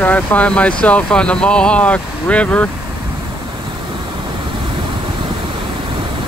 Here I find myself on the Mohawk River.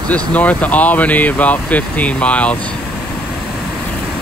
Just north of Albany, about 15 miles.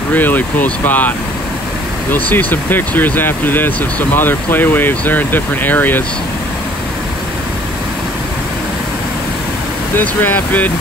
Really cool spot. You'll see some pictures after this of some other play waves. They're in different areas. This rapid,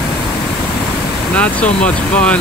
not so much fun.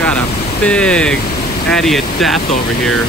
Got a big eddy of death over here.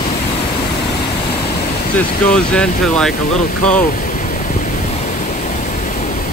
This goes into like a little cove.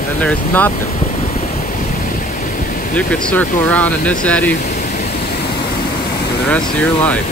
And there's nothing. You could circle around in this eddy for the rest of your life.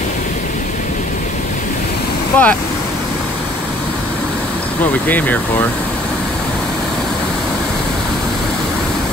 But, this is what we came here for.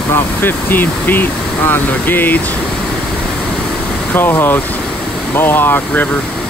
About 15 feet on the gauge. Cohoes, Mohawk River.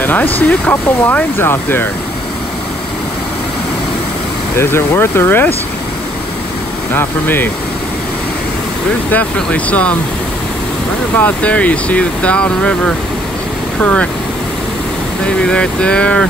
And I see a couple lines out there. Is it worth the risk? Not for me. There's definitely some. Right about there you see the downriver current. Maybe right there.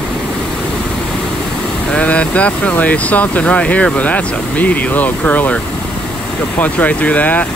And then definitely something right here, but that's a meaty little curler. Go punch right through that.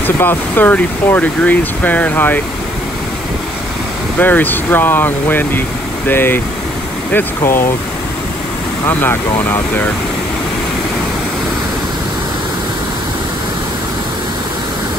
It's about 34 degrees Fahrenheit. Very strong, windy day. It's cold. I'm not going out there.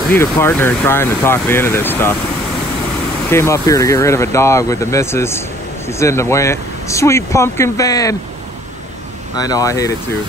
I need a partner in trying to talk me into this stuff. Came up here to get rid of a dog with the missus. She's in the way. Sweet pumpkin van. I know, I hate it too.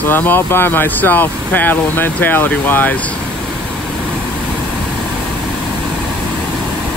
So I'm all by myself, paddle mentality wise.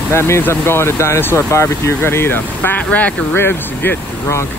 That means I'm going to Dinosaur Barbecue. Gonna eat a fat rack of ribs and get drunk.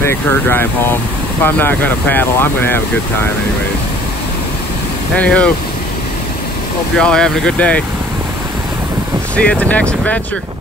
Make her drive home. If I'm not gonna paddle, I'm gonna have a good time anyways. Anywho, hope y'all are having a good day. See you at the next adventure.